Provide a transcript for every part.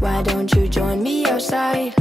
Why don't you join me outside?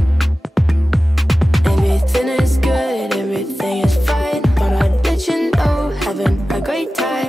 Everything is good, everything is fine. But I let you know, having a great time.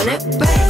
when it rains.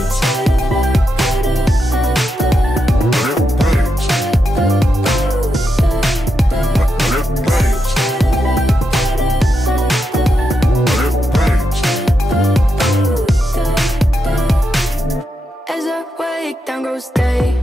down grows day.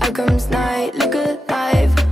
Out comes night, look alive.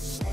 Yes.